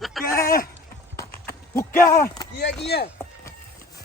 হুক্কা হুক্কা গিয়ে গিয়ে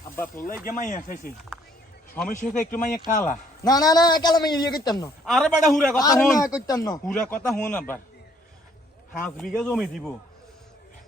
আব্বা তোর লাগে মাইয়া খাইছি সমস্যা হয়েছে একটু মাইয়া কালা না না না কালা মাই ইয়ে করতাম না আরে বেটা হুরা কথা হন না করতাম না হুরা কথা হন আবার পাঁচ বিঘা জমি দিব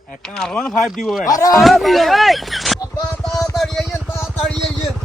একটা আর ওয়ান ফাইভ দিব। আরে আব্বা তাড়াতাড়ি আইয়েন তাড়াতাড়ি আইয়েন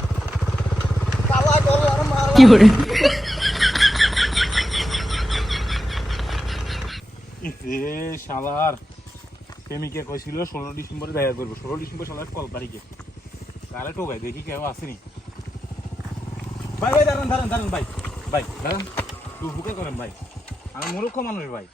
কালা গরু আর মারা ইসে শালার প্রেমিকা কইছিল ষোলো ডিসেম্বরে দেখা করব। ষোলো ডিসেম্বর শালার কল তারিখে। কারে টোকাই দেখি কেউ আসেনি। ভাই ভাই দাঁড়ান দাঁড়ান দাঁড়ান ভাই ভাই দাঁড়ান। তুই হুকে করেন ভাই। আমি মূর্খ মানুষ ভাই।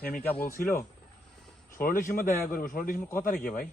প্রেমিক বলছিল ষোলো ডিসেম্বর দেখা করব। ষোলো ডিসেম্বর কত তারিখে ভাই?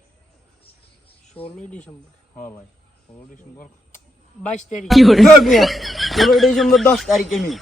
ষোলোই ডিসেম্বর। হ্যাঁ ভাই ষোলো ডিসেম্বর বাইশ তারিখ। ষোলো ডিসেম্বর দশ তারিখে মি।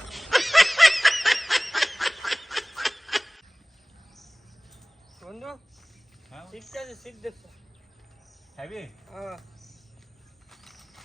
সিটটা আছে সিট দেখছো খাইবি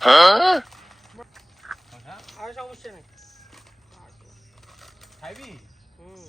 হ্যাঁ হ্যাঁ আর সমস্যা নেই খাইবি হুম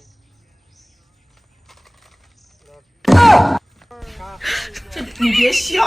你别笑。